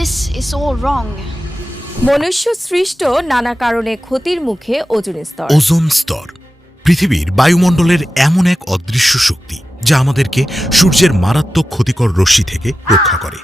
this is all wrong. মনুষ্য সৃষ্ট নানা কারণে ক্ষতির মুখে ওজন স্তর। ওজোন স্তর পৃথিবীর বায়ুমণ্ডলের এমন এক অদৃশ্য শক্তি যা আমাদেরকে সূর্যের মারাত্মক ক্ষতিকর রশ্মি থেকে রক্ষা করে।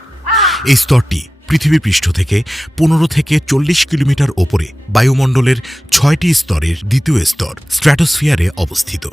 এই স্তরটি পৃথিবী পৃষ্ঠ থেকে পনেরো থেকে চল্লিশ কিলোমিটার ওপরে বায়ুমণ্ডলের ছয়টি স্তরের দ্বিতীয় স্তর স্ট্র্যাটোস্ফিয়ারে অবস্থিত।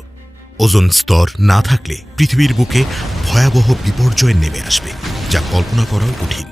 ওজোন স্তর না থাকলে পৃথিবীর বুকে ভয়াবহ বিপর্যয় নেমে আসবে যা কল্পনা করাও কঠিন।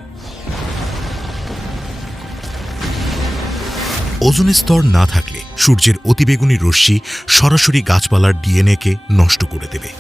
ওজোনের স্তর না থাকলে সূর্যের অতিবেগুনি রশ্মি সরাসরি গাছপালার ডিএনএকে নষ্ট করে দেবে,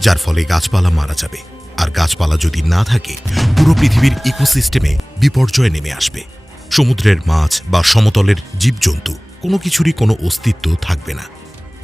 যার ফলে গাছপালা মারা যাবে। আর গাছপালা যদি না থাকে, পুরো পৃথিবীর ইকোসিস্টেমে বিপর্যয় নেমে আসবে। সমুদ্রের মাছ বা সমতলের জীবজন্তু, কোনো কিছুরই কোনো অস্তিত্ব থাকবে না।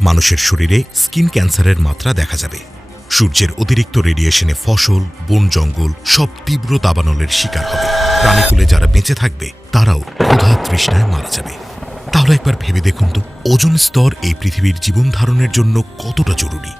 মানুষের শরীরে স্কিন ক্যান্সারের মাত্রা দেখা যাবে। সূর্যের অতিরিক্ত রেডিয়েশনে ফসল, বন জঙ্গল সব তীব্র দাবানলের শিকার হবে। প্রাণীকুলে যারা বেঁচে থাকবে, তারাও ক্ষুধা তৃষ্ণায় মারা যাবে। তাহলে একবার ভেবে দেখুন তো, ওজন স্তর এই পৃথিবীর জীবন ধারণের জন্য কতটা জরুরি।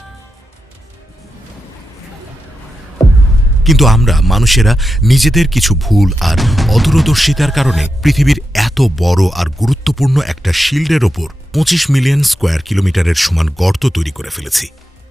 কিন্তু আমরা, মানুষেরা, নিজেদের কিছু ভুল আর অদূরদর্শিতার কারণে পৃথিবীর এত বড় আর গুরুত্বপূর্ণ একটা শিল্ডের ওপর পঁচিশ মিলিয়ন স্কোয়ার কিলোমিটারের সমান গর্ত তৈরি করে ফেলেছি,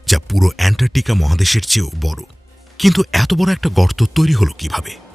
যা পুরো অ্যান্টার্কটিকা মহাদেশের চেয়েও বড়। কিন্তু এত বড় একটা গর্ত তৈরি হলো কীভাবে?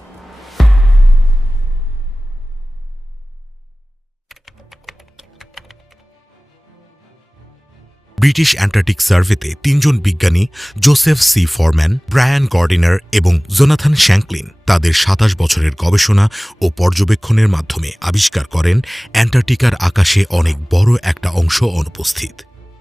ব্রিটিশ অ্যান্টার্কটিক সার্ভেতে তিনজন বিজ্ঞানী, Joseph C Farman, Brian Gardiner এবং জোনাথন শ্যাঙ্কলিন তাদের সাতাশ বছরের গবেষণা ও পর্যবেক্ষণের মাধ্যমে আবিষ্কার করেন অ্যান্টার্কটিকার আকাশে অনেক বড় একটা অংশ অনুপস্থিত।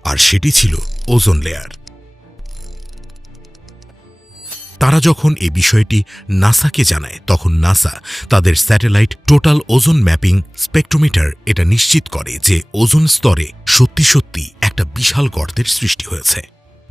আর সেটি ছিল ওজোন লেয়ার। তারা যখন এই বিষয়টি নাসাকে জানায়, তখন নাসা তাদের satellite total ozone mapping spectrometer এটা নিশ্চিত করে যে ওজোন স্তরে সত্যি সত্যি একটা বিশাল গর্তের সৃষ্টি হয়েছে।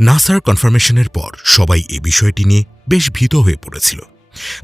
নাসার কনফার্মেশনের পর সবাই এ বিষয়টি নিয়ে বেশ ভীত হয়ে পড়েছিল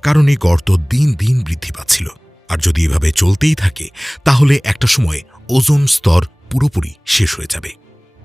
কারণ এই গর্ত দিন দিন বৃদ্ধি পাচ্ছিল। আর যদি এভাবে চলতেই থাকে তাহলে একটা সময় ওজোন স্তর পুরোপুরি শেষ হয়ে যাবে।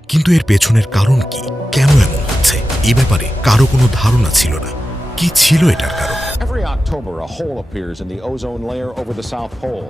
কিন্তু এর পেছনের কারণ কি? কেন এমন হচ্ছে? এ ব্যাপারে কারও কোনো ধারণা ছিল না। কি ছিল এটার কারণ? Every October, a hole appears in the ozone layer over the South Pole.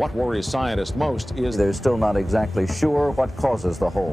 What worries scientists most is They're still not exactly sure what causes the hole.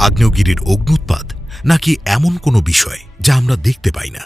আগ্নেয়গিরির অগ্নুৎপাত নাকি এমন কোনো বিষয় যা আমরা দেখতে পাই না?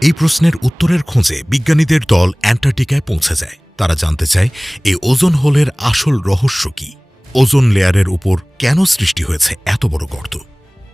এই প্রশ্নের উত্তরের খোঁজে বিজ্ঞানীদের দল অ্যান্টার্কটিকায় পৌঁছে যায়। তারা জানতে চায় এই ওজন হোলের আসল রহস্য কি? ওজন লেয়ারের উপর কেন সৃষ্টি হয়েছে এত বড় গর্ত?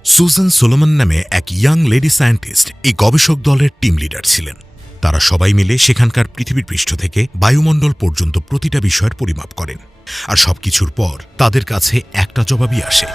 সুজান সোলোমন নামে এক ইয়াং লেডি সায়েন্টিস্ট এই গবেষক দলের টিম লিডার ছিলেন। তারা সবাই মিলে সেখানকার পৃথিবীর পৃষ্ঠ থেকে বায়ুমণ্ডল পর্যন্ত প্রতিটা বিষয়ের পরিমাপ করেন। আর সবকিছুর পর তাদের কাছে একটা জবাবই আসে,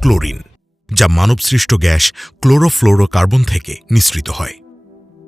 ক্লোরিন, যা মানবসৃষ্ট গ্যাস ক্লোরোফ্লোরোকার্বন থেকে নিঃসৃত হয়।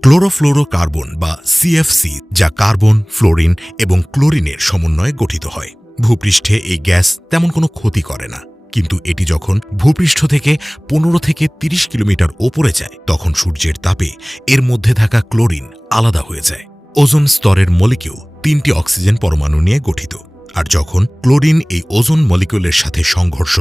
ক্লোরোফ্লোরোকার্বন বা সিএফসি যা কার্বন, ফ্লোরিন এবং ক্লোরিনের সমন্বয়ে গঠিত হয়। ভূপৃষ্ঠে এই গ্যাস তেমন কোনো ক্ষতি করে না। কিন্তু এটি যখন ভূপৃষ্ঠ থেকে পনেরো থেকে ৩০ কিলোমিটার ওপরে যায়, তখন সূর্যের তাপে এর মধ্যে থাকা ক্লোরিন আলাদা হয়ে যায়। ওজোন স্তরের মলিকিউল তিনটি অক্সিজেন পরমাণু নিয়ে গঠিত। আর যখন ক্লোরিন এই ওজোন মলিকিউলের সাথে সংঘর্ষ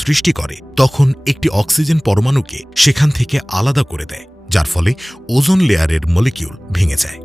সৃষ্টি করে, তখন একটি অক্সিজেন পরমাণুকে সেখান থেকে আলাদা করে দেয়, যার ফলে ওজোন লেয়ারের মলিকিউল ভেঙে যায়।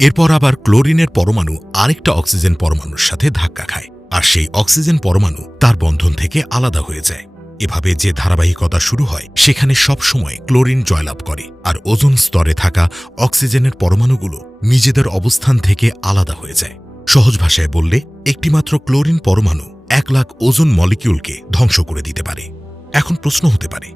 এরপর আবার ক্লোরিনের পরমাণু আরেকটা অক্সিজেন পরমাণুর সাথে ধাক্কা খায়। আর সেই অক্সিজেন পরমাণু তার বন্ধন থেকে আলাদা হয়ে যায়। এভাবে যে ধারাবাহিকতা শুরু হয়, সেখানে সব সময় ক্লোরিন জয়লাভ করে আর ওজন স্তরে থাকা অক্সিজেনের পরমাণুগুলো নিজেদের অবস্থান থেকে আলাদা হয়ে যায়। সহজ ভাষায় বললে, একটিমাত্র ক্লোরিন পরমাণু এক লাখ ওজোন মলিকিউলকে ধ্বংস করে দিতে পারে। এখন প্রশ্ন হতে পারে,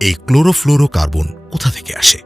এই ক্লোরোফ্লোরোকার্বন কোথা থেকে আসে?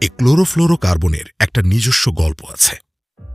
এই ক্লোরোফ্লোরোকার্বনের একটা নিজস্ব গল্প আছে।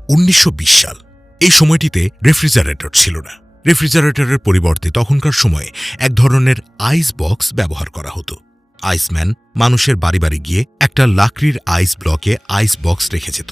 উনিশশো বিশ সাল এই সময়টিতে রেফ্রিজারেটর ছিল না। রেফ্রিজারেটরের পরিবর্তে তখনকার সময়ে এক ধরনের আইস বক্স ব্যবহার করা হতো। আইসম্যান মানুষের বাড়ি বাড়ি গিয়ে একটা লাকড়ির আইস ব্লকে আইস বক্স রেখে যেত।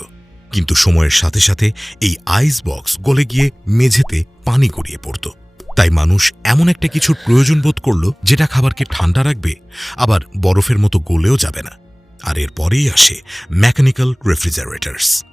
কিন্তু সময়ের সাথে সাথে এই আইস বক্স গলে গিয়ে মেঝেতে পানি গড়িয়ে পড়ত। তাই মানুষ এমন একটা কিছুর প্রয়োজন বোধ করল, যেটা খাবারকে ঠান্ডা রাখবে, আবার বরফের মতো গলেও যাবে না। আর এরপরেই আসে মেকানিক্যাল রেফ্রিজারেটরস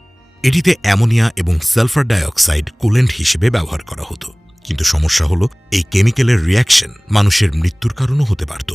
এটিতে অ্যামোনিয়া এবং সালফার ডাইঅক্সাইড কুলেন্ট হিসেবে ব্যবহার করা হতো। কিন্তু সমস্যা হলো, এই কেমিক্যালের রিয়াকশন মানুষের মৃত্যুর কারণও হতে পারত।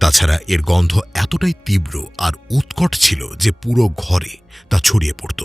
তাছাড়া এর গন্ধ এতটাই তীব্র আর উৎকট ছিল যে পুরো ঘরে তা ছড়িয়ে পড়ত।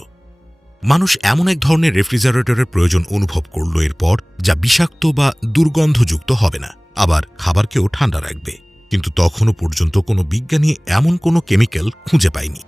মানুষ এমন এক ধরনের রেফ্রিজারেটরের প্রয়োজন অনুভব করল এরপর, যা বিষাক্ত বা দুর্গন্ধযুক্ত হবে না, আবার খাবারকেও ঠান্ডা রাখবে। কিন্তু তখনও পর্যন্ত কোনো বিজ্ঞানী এমন কোনো কেমিক্যাল খুঁজে পায়নি।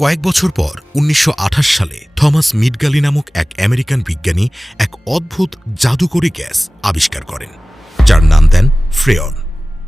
কয়েক বছর পর উনিশশো আঠাশ সালে থমাস মিডগালি নামক এক আমেরিকান বিজ্ঞানী এক অদ্ভুত জাদুকরী গ্যাস আবিষ্কার করেন। যার নাম দেন ফ্রেয়ন।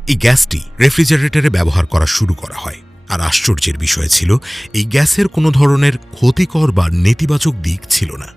এই গ্যাসটি রেফ্রিজারেটরে ব্যবহার করা শুরু করা হয়। আর আশ্চর্যের বিষয় ছিল, এই গ্যাসের কোনো ধরনের ক্ষতিকর বা নেতিবাচক দিক ছিল না।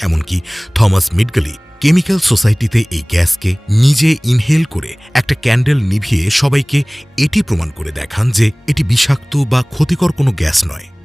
এমনকি থমাস মিডগালি কেমিক্যাল সোসাইটিতে এই গ্যাসকে নিজে ইনহেল করে একটা ক্যান্ডেল নিভিয়ে সবাইকে এটি প্রমাণ করে দেখান যে এটি বিষাক্ত বা ক্ষতিকর কোনো গ্যাস নয়।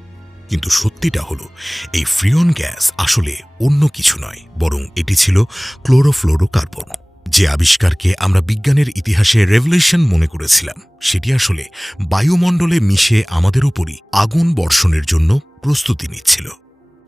কিন্তু সত্যিটা হলো, এই ফ্রিয়ন গ্যাস আসলে অন্য কিছু নয়, বরং এটি ছিল ক্লোরোফ্লোরোকার্বন, যে আবিষ্কারকে আমরা বিজ্ঞানের ইতিহাসে রেভলিউশন মনে করেছিলাম। সেটি আসলে বায়ুমণ্ডলে মিশে আমাদের উপরই আগুন বর্ষণের জন্য প্রস্তুতি নিচ্ছিল।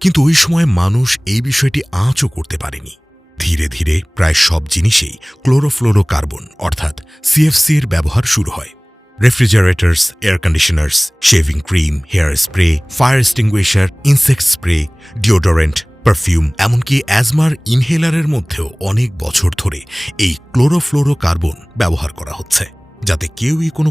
কিন্তু ওই সময় মানুষ এই বিষয়টি আঁচও করতে পারেনি। ধীরে ধীরে প্রায় সব জিনিসেই ক্লোরোফ্লোরোকার্বন, অর্থাৎ সিএফসি এর ব্যবহার শুরু হয়। Refrigerators air conditioners shaving cream hair spray fire extinguisher insect spray deodorant perfume এমনকি অ্যাজমার ইনহেলারের মধ্যেও অনেক বছর ধরে এই ক্লোরোফ্লোরোকার্বন ব্যবহার করা হচ্ছে, যাতে কেউই কোনো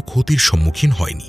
ক্ষতির সম্মুখীন হয়নি।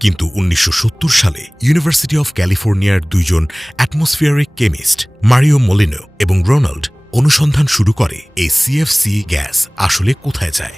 কিন্তু উনিশশো সত্তর সালে ইউনিভার্সিটি অফ ক্যালিফোর্নিয়ার দুইজন অ্যাটমসফিয়ারিক কেমিস্ট মারিও মোলিনো এবং রোনাল্ড অনুসন্ধান শুরু করে এই সিএফসি গ্যাস আসলে কোথায় যায়।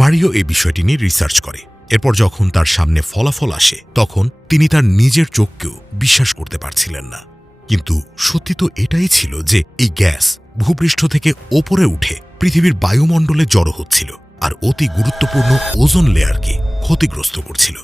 মারিও এই বিষয়টি নিয়ে রিসার্চ করে। এরপর যখন তার সামনে ফলাফল আসে, তখন তিনি তার নিজের চোখকেও বিশ্বাস করতে পারছিলেন না। কিন্তু সত্যি তো এটাই ছিল যে এই গ্যাস ভূপৃষ্ঠ থেকে ওপরে উঠে পৃথিবীর বায়ুমণ্ডলে জড়ো হচ্ছিল আর অতি গুরুত্বপূর্ণ ওজন লেয়ারকে ক্ষতিগ্রস্ত করছিল।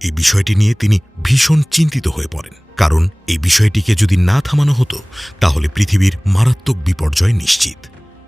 এই বিষয়টি নিয়ে তিনি ভীষণ চিন্তিত হয়ে পড়েন, কারণ এই বিষয়টিকে যদি না থামানো হতো, তাহলে পৃথিবীর মারাত্মক বিপর্যয় নিশ্চিত।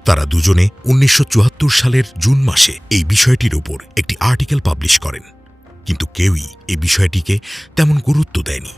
তারা দুজনে উনিশশো চুয়াত্তর সালের জুন মাসে এই বিষয়টির উপর একটি আর্টিকেল পাবলিশ করেন। কিন্তু কেউই এই বিষয়টিকে তেমন গুরুত্ব দেয়নি।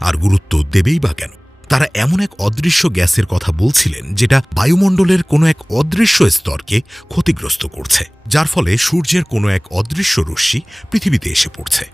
আর গুরুত্ব দেবেই বা কেন? তারা এমন এক অদৃশ্য গ্যাসের কথা বলছিলেন যেটা বায়ুমণ্ডলের কোনো এক অদৃশ্য স্তরকে ক্ষতিগ্রস্ত করছে, যার ফলে সূর্যের কোনো এক অদৃশ্য রশ্মি পৃথিবীতে এসে পড়ছে।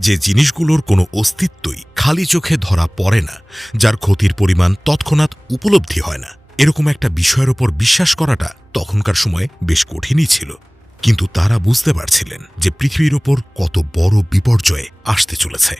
যে জিনিসগুলোর কোনো অস্তিত্বই খালি চোখে ধরা পড়ে না, যার ক্ষতির পরিমাণ তৎক্ষণাৎ উপলব্ধি হয় না। এরকম একটা বিষয়ের ওপর বিশ্বাস করাটা তখনকার সময়ে বেশ কঠিনই ছিল। কিন্তু তারা বুঝতে পারছিলেন যে পৃথিবীর ওপর কত বড় বিপর্যয়ে আসতে চলেছে।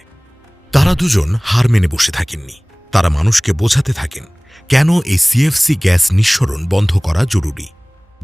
তারা দুজন হার মেনে বসে থাকেননি। তারা মানুষকে বোঝাতে থাকেন, কেন এই সিএফসি গ্যাস নিঃসরণ বন্ধ করা জরুরি?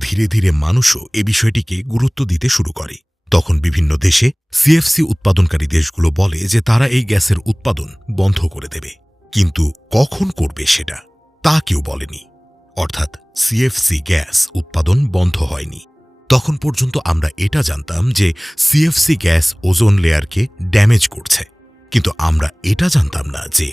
ধীরে ধীরে মানুষও এ বিষয়টিকে গুরুত্ব দিতে শুরু করে। তখন বিভিন্ন দেশে সিএফসি উৎপাদনকারী দেশগুলো বলে যে তারা এই গ্যাসের উৎপাদন বন্ধ করে দেবে। কিন্তু কখন করবে সেটা তা কেউ বলেনি। অর্থাৎ সিএফসি গ্যাস উৎপাদন বন্ধ হয়নি। তখন পর্যন্ত আমরা এটা জানতাম যে সিএফসি গ্যাস ওজোন লেয়ারকে ড্যামেজ করছে। কিন্তু আমরা এটা জানতাম না যে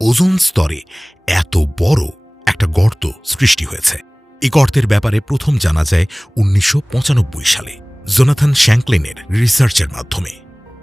ওজোন স্তরে এত বড় একটা গর্ত সৃষ্টি হয়েছে। এই গর্তের ব্যাপারে প্রথম জানা যায় উনিশশো পঁচানব্বই সালে জোনাথন শ্যাঙ্কলিনের রিসার্চের মাধ্যমে।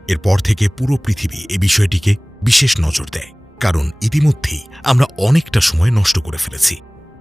এরপর থেকে পুরো পৃথিবী এ বিষয়টিকে বিশেষ নজর দেয়। কারণ ইতিমধ্যেই আমরা অনেকটা সময় নষ্ট করে ফেলেছি।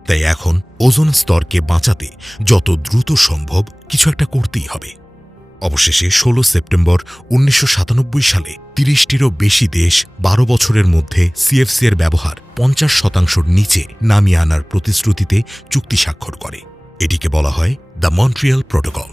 তাই এখন ওজোন স্তরকে বাঁচাতে যত দ্রুত সম্ভব কিছু একটা করতেই হবে। অবশেষে ১৬ সেপ্টেম্বর উনিশশো সাতানব্বই সালে তিরিশটিরও বেশি দেশ বারো বছরের মধ্যে সিএফসি এর ব্যবহার পঞ্চাশ শতাংশর নিচে নামিয়ে আনার প্রতিশ্রুতিতে চুক্তি স্বাক্ষর করে। এটিকে বলা হয় দ্য মন্ট্রিয়াল প্রোটোকল।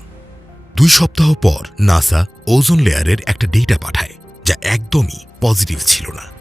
দুই সপ্তাহ পর নাসা ওজোন লেয়ারের একটা ডেটা পাঠায়, যা একদমই পজিটিভ ছিল না।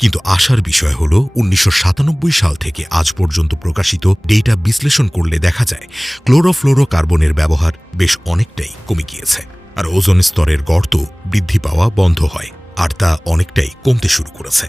কিন্তু আশার বিষয় হল, উনিশশো সাতানব্বই সাল থেকে আজ পর্যন্ত প্রকাশিত ডেটা বিশ্লেষণ করলে দেখা যায়, ক্লোরোফ্লোরোকার্বনের ব্যবহার বেশ অনেকটাই কমে গিয়েছে। আর ওজোন স্তরের গর্ত বৃদ্ধি পাওয়া বন্ধ হয়, আর তা অনেকটাই কমতে শুরু করেছে।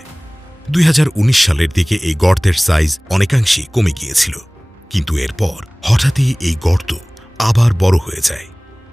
দুই হাজার উনিশ সালের দিকে এই গর্তের সাইজ অনেকাংশেই কমে গিয়েছিল। কিন্তু এরপর হঠাৎই এই গর্ত আবার বড় হয়ে যায়।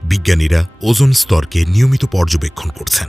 বিজ্ঞানীরা ওজোন স্তরকে নিয়মিত পর্যবেক্ষণ করছেন।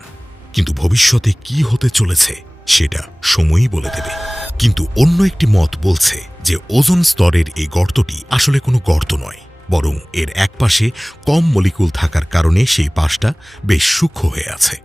কিন্তু ভবিষ্যতে কি হতে চলেছে সেটা সময়ই বলে দেবে। কিন্তু অন্য একটি মত বলছে যে ওজোন স্তরের এই গর্তটি আসলে কোনো গর্ত নয়, বরং এর একপাশে কম মলিকুল থাকার কারণে সেই পাশটা বেশ সূক্ষ্ম হয়ে আছে।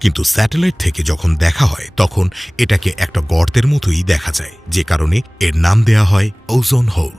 কিন্তু স্যাটেলাইট থেকে যখন দেখা হয়, তখন এটাকে একটা গর্তের মতোই দেখা যায়, যে কারণে এর নাম দেয়া হয় ওজন হোল।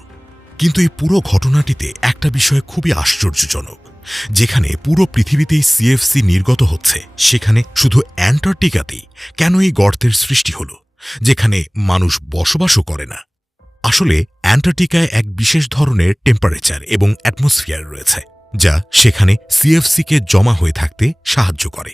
কিন্তু এই পুরো ঘটনাটিতে একটা বিষয় খুবই আশ্চর্যজনক। যেখানে পুরো পৃথিবীতেই সিএফসি নির্গত হচ্ছে। সেখানে শুধু অ্যান্টার্কটিকাতেই কেন এই গর্তের সৃষ্টি হল? যেখানে মানুষ বসবাসও করে না। আসলে অ্যান্টার্কটিকায় এক বিশেষ ধরনের টেম্পারেচার এবং অ্যাটমসফিয়ার রয়েছে, যা সেখানে সিএফসিকে জমা হয়ে থাকতে সাহায্য করে।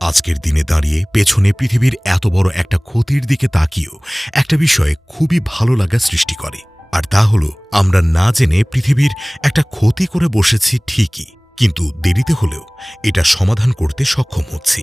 আজকের দিনে দাঁড়িয়ে পেছনে পৃথিবীর এত বড় একটা ক্ষতির দিকে তাকিয়েও একটা বিষয়ে খুবই ভালো লাগা সৃষ্টি করে। আর তা হল, আমরা না জেনে পৃথিবীর একটা ক্ষতি করে বসেছি ঠিকই, কিন্তু দেরিতে হলেও এটা সমাধান করতে সক্ষম হচ্ছি।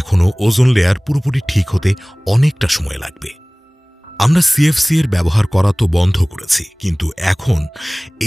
এখনও ওজোন লেয়ার পুরোপুরি ঠিক হতে অনেকটা সময় লাগবে। আমরা সিএফসি এর ব্যবহার করা তো বন্ধ করেছি, কিন্তু এখন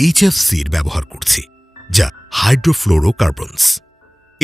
এইচএফসি এর ব্যবহার করছি, যা হাইড্রোফ্লোরোকার্বনস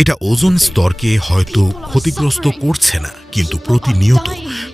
এটা ওজোন স্তরকে হয়তো ক্ষতিগ্রস্ত করছে না কিন্তু প্রতিনিয়ত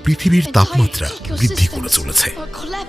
পৃথিবীর তাপমাত্রা বৃদ্ধি করে চলেছে।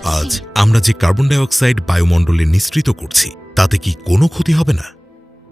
আজ আমরা যে কার্বন ডাইঅক্সাইড বায়ুমণ্ডলে নিঃসৃত করছি তাতে কি কোনো ক্ষতি হবে না?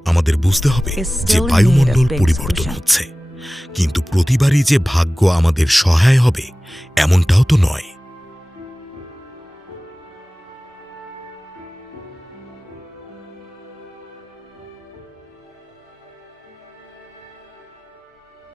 আমাদের বুঝতে হবে যে বায়ুমণ্ডল পরিবর্তন হচ্ছে। কিন্তু প্রতিবারই যে ভাগ্য আমাদের সহায় হবে এমনটাও তো নয়।